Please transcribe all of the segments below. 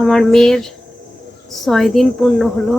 আমার মেয়ের ছয় দিন পূর্ণ হলো,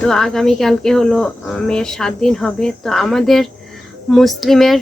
তো আগামীকালকে হলো মেয়ের সাত দিন হবে। তো আমাদের মুসলিমের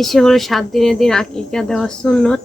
এসে হলো সাত দিনের দিন আকিকা দেওয়া সুন্নত।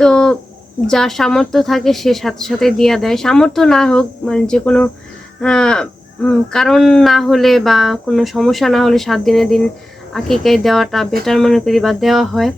তো যা সামর্থ্য থাকে সে সাথে সাথে দিয়ে দেয়। সামর্থ্য না হোক মানে যে কোনো কারণ না হলে বা কোনো সমস্যা না হলে সাত দিনের দিন আকিকায় দেওয়াটা বেটার মনে করি বা দেওয়া হয়।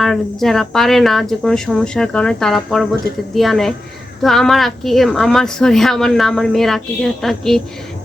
আর যারা পারে না যে কোনো সমস্যার কারণে তারা পরবর্তীতে দিয়া নেয়। তো আমার আকি, আমার সরি আমার না আমার মেয়ের আকিকাটা কি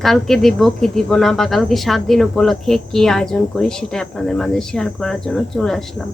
কালকে দিব, কি দিব না বা কালকে সাত দিন উপলক্ষে কি আয়োজন করি সেটা আপনাদের মাঝে শেয়ার করার জন্য চলে আসলাম।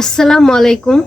আসসালামু আলাইকুম।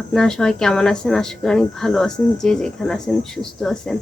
আপনারা সবাই কেমন আছেন? আশা করি অনেক ভালো আছেন, যে যেখানে আছেন সুস্থ আছেন।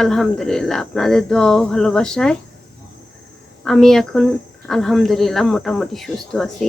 আলহামদুলিল্লাহ, আপনাদের দোয়া ভালোবাসায়। আমি এখন আলহামদুলিল্লাহ মোটামুটি সুস্থ আছি।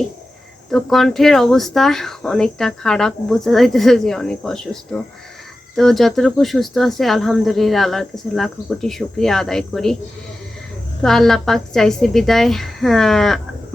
তো কণ্ঠের অবস্থা অনেকটা খারাপ, বোঝা যাইতেছে যে অনেক অসুস্থ। তো যতটুকু সুস্থ আছে, আলহামদুলিল্লাহ, আল্লাহর কাছে লাখো কোটি শুক্রিয়া আদায় করি। তো আল্লাহ পাক চাইছে বিদায়।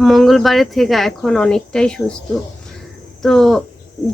মঙ্গলবারের থেকে এখন অনেকটাই সুস্থ। তো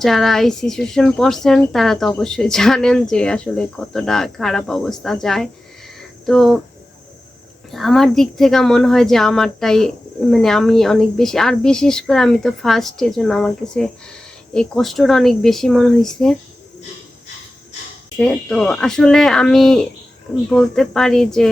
যারা এই সিচুয়েশন পড়ছেন, তারা তো অবশ্যই জানেন যে আসলে কতটা খারাপ অবস্থা যায়। তো আমার দিক থেকে মনে হয় যে আমারটাই মানে আমি অনেক বেশি, আর বিশেষ করে আমি তো ফার্স্ট এজন্য আমার কাছে এই কষ্টটা অনেক বেশি মনে হয়েছে তো আসলে আমি বলতে পারি যে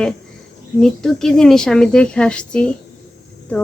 মৃত্যু কি জিনিস আমি দেখে আসছি। তো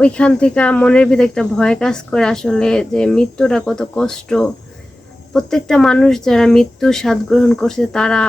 ওইখান থেকে মনের ভিতরে একটা ভয় কাজ করে আসলে যে মৃত্যুটা কত কষ্ট। প্রত্যেকটা মানুষ যারা মৃত্যু স্বাদ গ্রহণ করছে তারা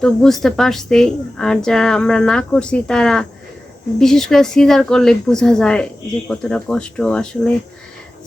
তো বুঝতে পারছেই, আর যারা আমরা না করছি তারা বিশেষ করে সিজার করলে বোঝা যায় যে কতটা কষ্ট। আসলে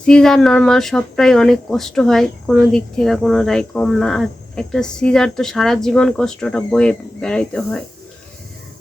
সিজার নর্মাল সবটাই অনেক কষ্ট হয়, কোনো দিক থেকে কোনোটাই কম না। আর একটা সিজার তো সারা জীবন কষ্টটা বয়ে বেড়াইতে হয়।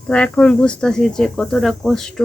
তো এখন বুঝতেছি যে কতটা কষ্ট।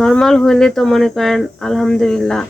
নর্মাল হলে তো মনে করেন, আলহামদুলিল্লাহ,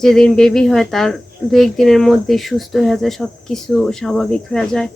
যেদিন বেবি হয় তার দু একদিনের মধ্যেই সুস্থ হয়ে যায় সব কিছু স্বাভাবিক হয়ে যায়।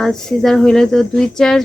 আর সিজার হইলে তো দুই চার,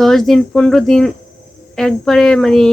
দশ দিন, পনেরো দিন একবারে মানে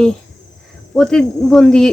প্রতিবন্ধী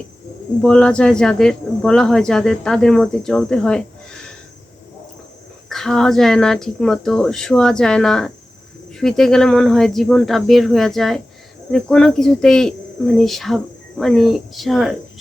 বলা যায় যাদের, বলা হয় যাদের, তাদের মধ্যে চলতে হয়। খাওয়া যায় না ঠিকমতো, শোয়া যায় না। শুইতে গেলে মনে হয় জীবনটা বের হয়ে যায়। মানে কোনো কিছুতেই মানে মানে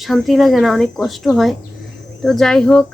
শান্তি লাগে না, অনেক কষ্ট হয়। তো যাই হোক,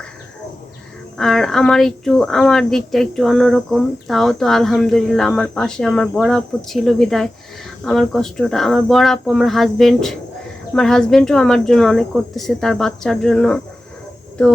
আর আমার একটু, আমার দিকটা একটু অন্যরকম। তাও তো আলহামদুলিল্লাহ আমার পাশে আমার বড় আপু ছিল বিদায়। আমার কষ্টটা, আমার বড় আপু আমার হাজব্যান্ড আমার হাজব্যান্ডও আমার জন্য অনেক করতেছে, তার বাচ্চার জন্য। তো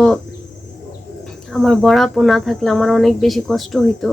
আমার বড় আপু না থাকলে আমার অনেক বেশি কষ্ট হইতো।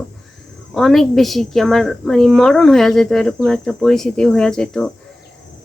অনেক বেশি কি আমার মানে মরণ হয়ে যেত এরকম একটা পরিস্থিতি হয়ে যেত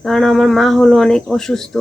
কারণ আমার মা হলো অনেক অসুস্থ,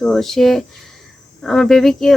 তো সে আমার বেবিকে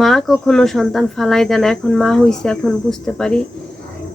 মা কখনো সন্তান ফালাই দেয় না। এখন মা হইছে, এখন বুঝতে পারি।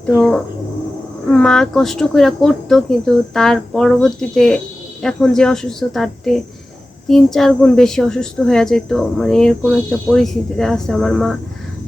তো মা কষ্ট করে করতো, কিন্তু তার পরবর্তীতে এখন যে অসুস্থ তার তে তিন, চার গুণ বেশি অসুস্থ হয়ে যেত মানে এরকম একটা পরিস্থিতিতে আছে আমার মা।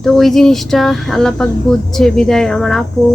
তো ওই জিনিসটা আল্লাপাক বুঝছে, বিদায়। আমার আপু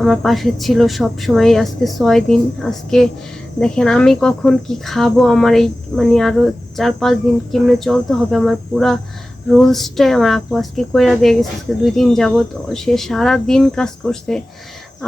আমার পাশে ছিল সব সময়, আজকে ছয় দিন, আজকে দেখেন আমি কখন কি খাব, আমার এই মানে আরও চার পাঁচ দিন কেমনে চলতে হবে, আমার পুরা রুলসটাই আমার আপু আজকে কইরা দিয়ে গেছে, আজকে দুই দিন যাবত সে সারা দিন কাজ করছে।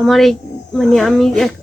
আমার এই মানে আমি এক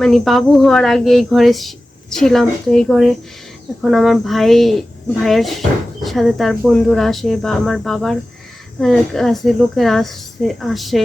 মানে বাবু হওয়ার আগে এই ঘরে ছিলাম, তো এই ঘরে এখন আমার ভাই, ভাইয়ের সাথে তার বন্ধুরা আসে বা আমার বাবার কাছে লোকেরা আসে আসে।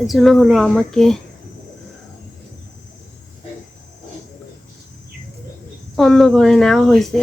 এর জন্য হলো আমাকে অন্য ঘরে নেওয়া হয়েছে।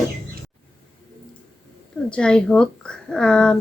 তো যাই হোক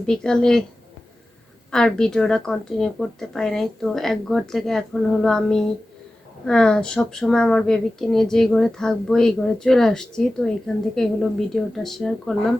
বিকালে আর ভিডিওটা কন্টিনিউ করতে পারি নাই। তো এক ঘর থেকে এখন হলো আমি সব সময় আমার বেবিকে নিয়ে যেই ঘরে থাকব এই ঘরে চলে আসছি। তো এখান থেকেই হলো ভিডিওটা শেয়ার করলাম।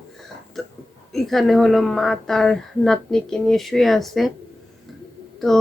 তো এখানে হলো মা তার নাতনিকে নিয়ে শুয়ে আছে। তো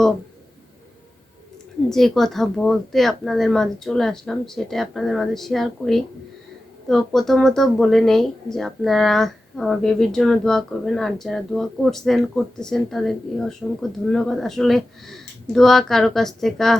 যে কথা বলতে আপনাদের মাঝে চলে আসলাম, সেটাই আপনাদের মাঝে শেয়ার করি। তো প্রথমত বলে নেই যে আপনারা আমার বেবির জন্য দোয়া করবেন, আর যারা দোয়া করছেন, করতেছেন, তাদেরকে অসংখ্য ধন্যবাদ। আসলে দোয়া কারও কাছ থেকে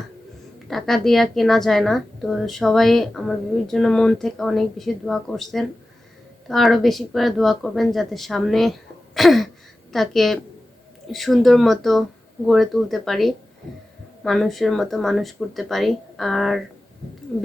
টাকা দিয়া কেনা যায় না। তো সবাই আমার বেবির জন্য মন থেকে অনেক বেশি দোয়া করছেন। তো আরও বেশি করে দোয়া করবেন যাতে সামনে তাকে সুন্দর মতো গড়ে তুলতে পারি। মানুষের মতো মানুষ করতে পারি। আর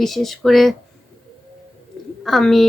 বিশেষ করে আমি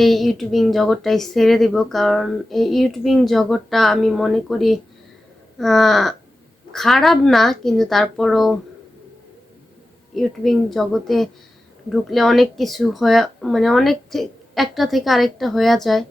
এই ইউটিউবিং জগৎটাই ছেড়ে দিব, কারণ এই ইউটিউবিং জগৎটা আমি মনে করি খারাপ না, কিন্তু তারপরও ইউটিউবিং জগতে ঢুকলে অনেক কিছু হয়ে মানে অনেক একটা থেকে আরেকটা হয়ে যায়।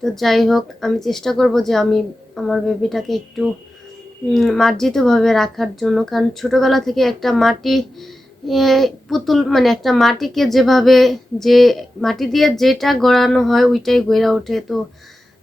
তো যাই হোক, আমি চেষ্টা করব যে আমি আমার বেবিটাকে একটু মার্জিতভাবে রাখার জন্য। কারণ ছোটোবেলা থেকে একটা মাটি পুতুল মানে একটা মাটিকে যেভাবে যে, মাটি দিয়ে যেটা গড়ানো হয় ওইটাই গড়ে ওঠে। তো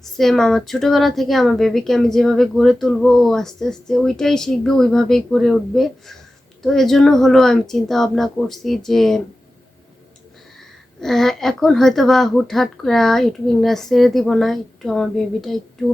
সেম আমার ছোটোবেলা থেকে আমার বেবিকে আমি যেভাবে গড়ে তুলবো, ও আস্তে আস্তে ওইটাই শিখবে, ওইভাবেই গড়ে উঠবে। তো এজন্য হলো আমি চিন্তা ভাবনা করছি যে এখন হয়তো বা হুটহাট করে ইউটিউবিংটা ছেড়ে দিব না। একটু আমার বেবিটা একটু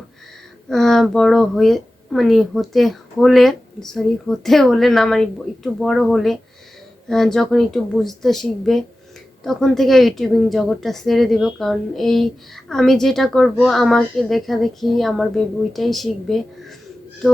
বড় হয়ে মানে হতে হলে সরি হতে হলে না মানে একটু বড় হলে যখন একটু বুঝতে শিখবে, তখন থেকে ইউটিউবিং জগৎটা ছেড়ে দিব। কারণ এই আমি যেটা করব, আমাকে দেখা দেখি আমার বেবি ওইটাই শিখবে। তো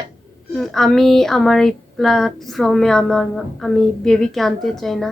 আমি আমার এই প্ল্যাটফর্মে আমার, আমি বেবিকে আনতে চাই না।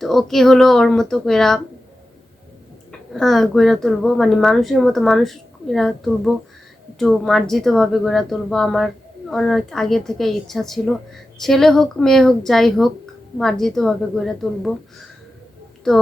তো ওকে হলো ওর মতো কইরা গড়া তুলবো। মানে মানুষের মতো মানুষ এরা তুলবো। একটু মার্জিতভাবে গড়া তুলবো। আমার অনেক আগে থেকে ইচ্ছা ছিল। ছেলে হোক মেয়ে হোক যাই হোক মার্জিতভাবে গড়ে তুলব। তো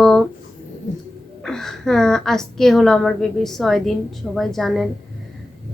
হ্যাঁ, আজকে হলো আমার বেবির ছয় দিন সবাই জানেন।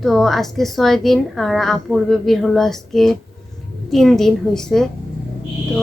তো আজকে ছয় দিন আর আপুর বেবির হলো আজকে তিন দিন হয়েছে তো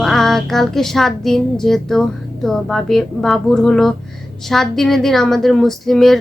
কালকে সাত দিন যেহেতু তো বাবি বাবুর হলো সাত দিনের দিন আমাদের মুসলিমের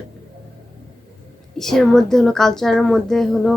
ইসের মধ্যে হলো কালচারের মধ্যে হলো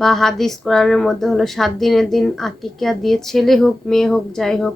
বা হাদিস কোরআনের মধ্যে হলো, সাত দিনের দিন আকিকা দিয়ে ছেলে হোক, মেয়ে হোক, যাই হোক,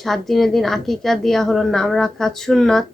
সাত দিনের দিন আকিকা দেওয়া হলো, নাম রাখা সুন্নাত।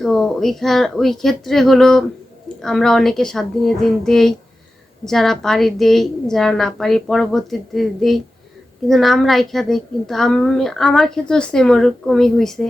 তো ওইখান ওই ক্ষেত্রে হলো আমরা অনেকে সাত দিনের দিন দেই, যারা পারি দেই, যারা না পারি পরবর্তীতে দেই, কিন্তু নাম রাইখা দেই। কিন্তু আমি, আমার ক্ষেত্রেও সেম ওরকমই হয়েছে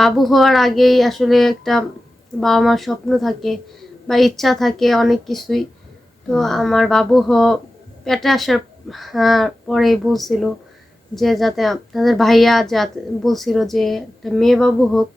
বাবু হওয়ার আগেই আসলে একটা বাবা মার স্বপ্ন থাকে বা ইচ্ছা থাকে অনেক কিছুই। তো আমার বাবু হ পেটে আসার হ্যাঁ, পরেই বলছিল যে যাতে তাদের ভাইয়া যাতে বলছিল যে একটা মেয়ে বাবু হোক।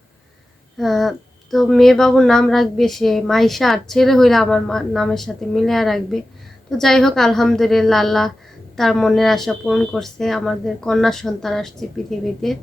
আহ, তো মেয়ে বাবুর নাম রাখবে সে মাইশা আর ছেলে হইলে আমার মা- নামের সাথে মিলিয়ে রাখবে। তো যাই হোক আলহামদুলিল্লাহ আল্লাহ তার মনের আশা পূরণ করছে। আমাদের কন্যা সন্তান আসছে পৃথিবীতে।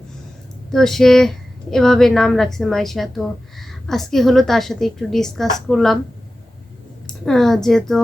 তো সে এভাবে নাম রাখছে মাইশা। তো আজকে হলো তার সাথে একটু ডিসকাস করলাম। যেহেতু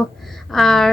আর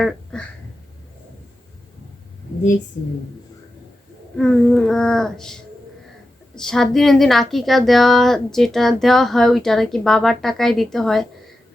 সাত দিনের দিন আকিকা দেওয়া যেটা দেওয়া হয় ওইটা নাকি বাবার টাকায় দিতে হয়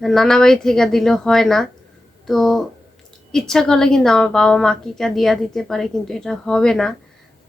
নানা বাড়ি থেকে দিলে হয় না। তো ইচ্ছা করলে কিন্তু আমার বাবা মা আকিকা দিয়া দিতে পারে কিন্তু এটা হবে না।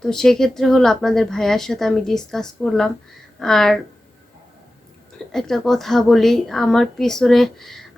তো সেক্ষেত্রে হলো আপনাদের ভাইয়ার সাথে আমি ডিসকাস করলাম। আর একটা কথা বলি আমার পিছনে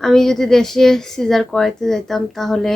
আমি যদি দেশে সিজার করাইতে যাইতাম, তাহলে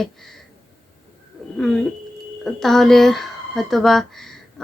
তাহলে হয়তোবা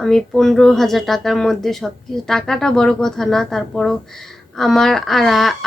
আমি পনেরো হাজার টাকার মধ্যে সব কিছু টাকাটা বড় কথা না, তারপরও আমার আর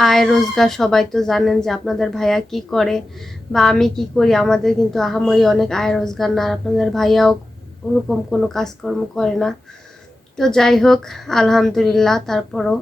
আয় রোজগার সবাই তো জানেন যে আপনাদের ভাইয়া কি করে বা আমি কি করি। আমাদের কিন্তু আহামরি অনেক আয় রোজগার না, আর আপনাদের ভাইয়াও ওরকম কোনো কাজকর্ম করে না। তো যাই হোক, আলহামদুলিল্লাহ, তারপরও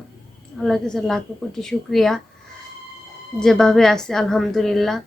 আল্লাহর কাছে লাখো কোটি শুক্রিয়া। যেভাবে আছে, আলহামদুলিল্লাহ।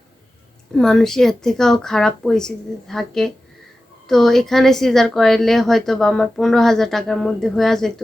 মানুষ এর থেকেও খারাপ পরিস্থিতিতে থাকে। তো এখানে সিজার করাইলে হয়তো বা আমার পনেরো হাজার টাকার মধ্যে হয়ে যেত।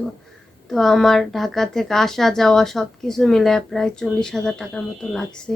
তো আমার ঢাকা থেকে আসা যাওয়া সব কিছু মিলে প্রায় চল্লিশ হাজার টাকার মতো লাগছে।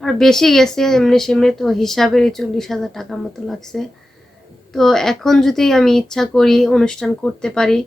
আর বেশি গেছে, এমনি সেমনি তো হিসাবেরই চল্লিশ হাজার টাকার মতো লাগছে। তো এখন যদি আমি ইচ্ছা করি অনুষ্ঠান করতে পারি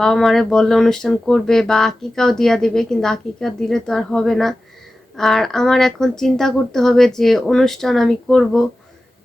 বাবা মারে বললে অনুষ্ঠান করবে বা আকিকাও দিয়া দিবে, কিন্তু আকিকা দিলে তো আর হবে না। আর আমার এখন চিন্তা করতে হবে যে অনুষ্ঠান আমি করব,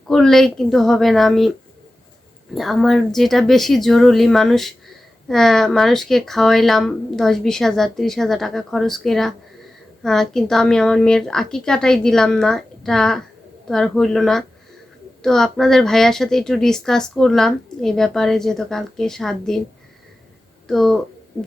করলেই কিন্তু হবে না। আমি, আমার যেটা বেশি জরুরি, মানুষ মানুষকে খাওয়াইলাম দশ বিশ হাজার, তিরিশ হাজার টাকা খরচ করা কিন্তু আমি আমার মেয়ের আকিকাটাই দিলাম না। এটা তো আর হইল না। তো আপনাদের ভাইয়ার সাথে একটু ডিসকাস করলাম এই ব্যাপারে, যেহেতু কালকে সাত দিন। তো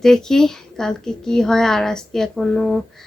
দেখি কালকে কি হয় আর আজকে এখনও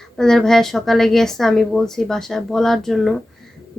আপনাদের ভাইয়া সকালে গেছে, আমি বলছি বাসায় বলার জন্য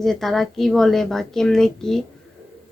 যে তারা কি বলে বা কেমনে কি।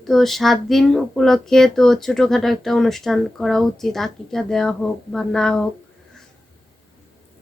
তো সাত দিন উপলক্ষে তো ছোটোখাটো একটা অনুষ্ঠান করা উচিত, আকিকা দেওয়া হোক বা না হোক।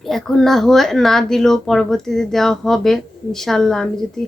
এখন না হয়, না দিলেও পরবর্তীতে দেওয়া হবে, ইনশাল্লাহ। আমি যদি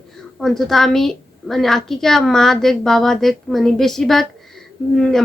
অন্তত আমি মানে আকিকা মা দেখ, বাবা দেখ মানে বেশিরভাগ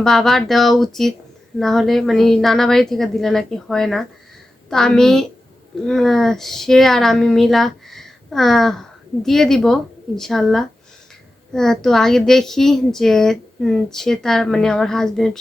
বাবার দেওয়া উচিত। না হলে মানে নানা বাড়ি থেকে দিলে নাকি হয় না। তো আমি সে আর আমি মিলা দিয়ে দিব ইনশাল্লাহ। তো আগে দেখি যে সে তার মানে আমার হাজবেন্ড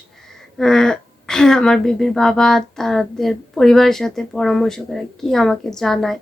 আমার বেবির বাবা, তাদের পরিবারের সাথে পরামর্শ করে কি আমাকে জানায়।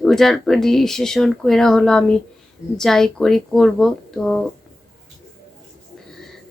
তো উপর ডিসিশন কইরা হলো আমি যাই করি, করব। তো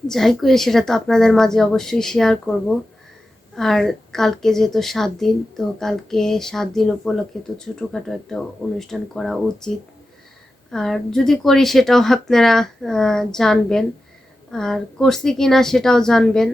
যাই করি, সেটা তো আপনাদের মাঝে অবশ্যই শেয়ার করব। আর কালকে যেহেতু সাত দিন, তো কালকে সাত দিন উপলক্ষে তো ছোটোখাটো একটা অনুষ্ঠান করা উচিত। আর যদি করি, সেটাও আপনারা জানবেন। আর করছি কি না সেটাও জানবেন।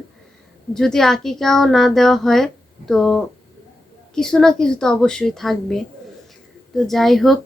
যদি আকিকাও না দেওয়া হয়, তো কিছু না কিছু তো অবশ্যই থাকবে। তো যাই হোক,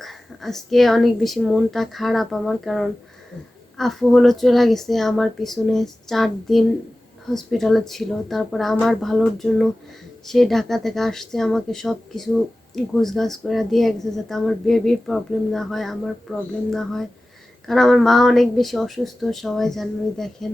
আজকে অনেক বেশি মনটা খারাপ আমার, কারণ আফু হলো চলে গেছে আমার পিছনে চার দিন হসপিটালে ছিল। তারপর আমার ভালোর জন্য সে ঢাকা থেকে আসছে আমাকে সব কিছু গোছগাছ করে দিয়ে গেছে যাতে আমার বেবির প্রবলেম না হয় আমার প্রবলেম না হয়। কারণ আমার মা অনেক বেশি অসুস্থ সবাই জানুই দেখেন।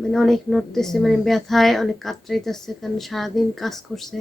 মানে অনেক নড়তেছে মানে ব্যথায় অনেক কাতরাইতেছে কারণ সারাদিন কাজ করছে।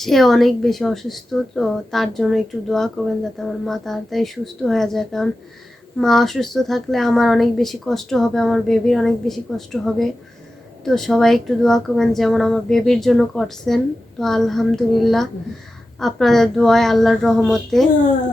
সে অনেক বেশি অসুস্থ তো তার জন্য একটু দোয়া করবেন যাতে আমার মা তাড়াতাড়ি সুস্থ হয়ে যায় কারণ মা অসুস্থ থাকলে আমার অনেক বেশি কষ্ট হবে, আমার বেবির অনেক বেশি কষ্ট হবে। তো সবাই একটু দোয়া করবেন যেমন আমার বেবির জন্য করছেন। তো আলহামদুলিল্লাহ, আপনাদের দোয়ায় আল্লাহর রহমতে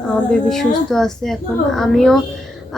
আমার বেবি সুস্থ আছে এখন। আমিও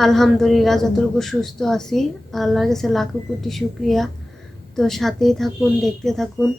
আলহামদুলিল্লাহ যতটুকু সুস্থ আছি, আল্লাহর কাছে লাখো কোটি শুক্রিয়া। তো সাথেই থাকুন, দেখতে থাকুন,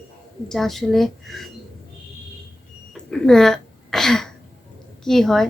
যা আসলে কি হয়।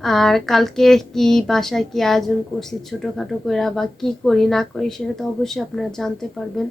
আর কালকে কি বাসায় কি আয়োজন করছি, ছোটোখাটো করে বা কি করি, না করি, সেটা তো অবশ্যই আপনারা জানতে পারবেন।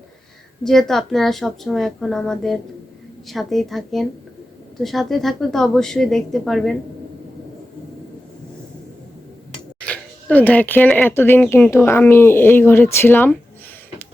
যেহেতু আপনারা সবসময় এখন আমাদের সাথেই থাকেন, তো সাথে থাকলে তো অবশ্যই দেখতে পারবেন। তো দেখেন, এতদিন কিন্তু আমি এই ঘরে ছিলাম।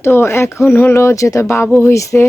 তো এখন হলো যেটা বাবু হইছে,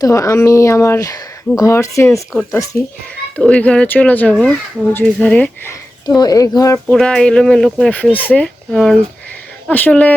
তো আমি আমার ঘর চেঞ্জ করতেছি। তো ওই ঘরে চলে যাব ওই ঘরে। তো এই ঘর পুরা এলোমেলো করে ফেলছে, কারণ আসলে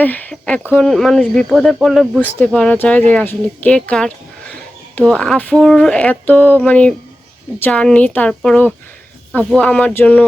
এখন মানুষ বিপদে পড়লে বুঝতে পারা যায় যে আসলে কে কার। তো আফুর এত মানে জার্নি, তারপরও আপু আমার জন্য,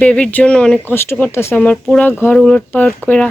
বেবির জন্য অনেক কষ্ট করতেছে। আমার পুরা ঘর উলট পালট করা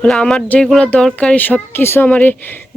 হলে, আমার যেগুলো দরকারি সব কিছু আমার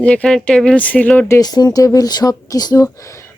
যেখানে টেবিল ছিল, ড্রেসিং টেবিল সব কিছু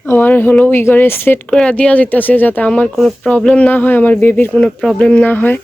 আমার হলো ওই ঘরে সেট করে দেওয়া যেতেছে যাতে আমার কোনো প্রবলেম না হয়, আমার বেবির কোনো প্রবলেম না হয়।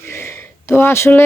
তো আসলে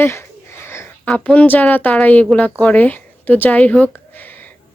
আপন যারা তারা এগুলা করে। তো যাই হোক,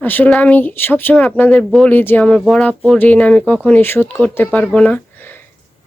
আসলে আমি সবসময় আপনাদের বলি যে আমার বরাবর ঋণ আমি কখনই শোধ করতে পারব না।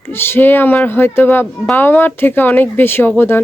সে আমার হয়তো বা বাবা মার থেকে অনেক বেশি অবদান।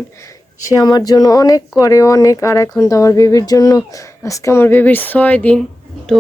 সে আমার জন্য অনেক করে, অনেক। আর এখন তো আমার বেবির জন্য, আজকে আমার বেবির ছয় দিন। তো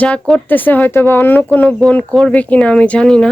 যা করতেছে হয়তো বা অন্য কোনো বোন করবে কিনা আমি জানি না।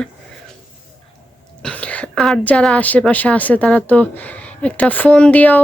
আর যারা আশেপাশে আছে তারা তো একটা ফোন দিয়েও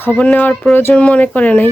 খবর নেওয়ার প্রয়োজন মনে করে নাই।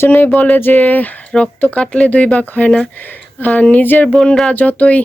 জন্যই বলে যে রক্ত কাটলে দুই ভাগ হয় না। আর নিজের বোনরা যতই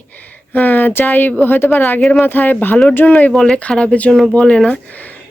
যাই হয়তো বা রাগের মাথায় ভালোর জন্যই বলে, খারাপের জন্য বলে না।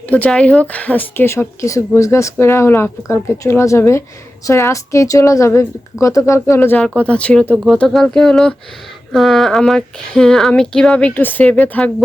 তো যাই হোক, আজকে সব কিছু গুছগাছ করা হলো, আপু কালকে চলে যাবে। সরি আজকেই চলে যাবে। গতকালকে হলো যার কথা ছিল, তো গতকালকে হলো আমার, আমি কীভাবে একটু সেভে থাকব?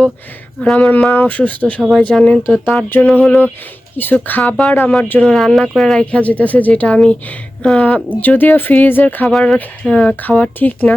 আর আমার মা অসুস্থ, সবাই জানেন। তো তার জন্য হলো কিছু খাবার আমার জন্য রান্না করে রাখা যেতেছে, যেটা আমি যদিও ফ্রিজের খাবার খাওয়া ঠিক না।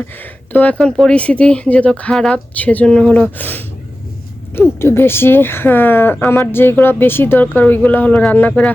তো এখন পরিস্থিতি যেহেতু খারাপ, সেজন্য হলো একটু বেশি আমার যেগুলো বেশি দরকার ওইগুলো হলো রান্না করা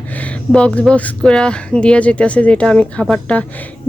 বক্স বক্স করে দিয়ে যেতেছে যেটা আমি খাবারটা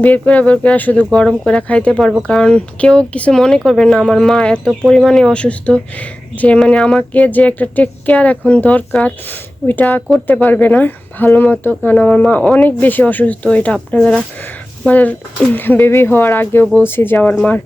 বের করে বের করে, শুধু গরম করে খাইতে পারব। কারণ কেউ কিছু মনে করবে না, আমার মা এত পরিমাণে অসুস্থ যে মানে আমাকে যে একটা টেক কেয়ার এখন দরকার, ওইটা করতে পারবে না ভালো মতো। কারণ আমার মা অনেক বেশি অসুস্থ, এটা আপনারা, আমার বেবি হওয়ার আগেও বলছি যে আমার মার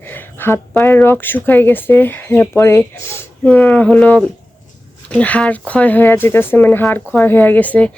হাত পায়ের রক শুকাই গেছে, এরপরে হলো হাড় ক্ষয় হয়ে যেতেছে মানে হাড় ক্ষয় হয়ে গেছে।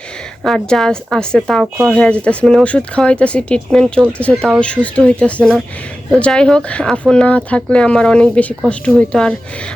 আর যা আছে তাও ক্ষয় হয়ে যেতেছে মানে ওষুধ খাওয়াইতেছি ট্রিটমেন্ট চলতেছে, তাও সুস্থ হইতেছে না। তো যাই হোক, আপু না থাকলে আমার অনেক বেশি কষ্ট হইতো। আর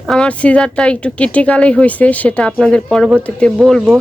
আমার সিজারটা একটু ক্রিটিক্যালই হয়েছে সেটা আপনাদের পরবর্তীতে বলব।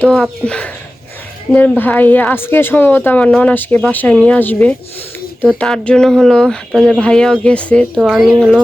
তো আপ- আপনাদের ভাই, আজকে সম্ভবত আমার ননাসকে বাসায় নিয়ে আসবে। তো তার জন্য হলো আপনাদের ভাইয়াও গেছে, তো আমি হলো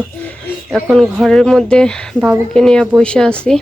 এখন ঘরের মধ্যে বাবুকে নিয়ে বসে আছি।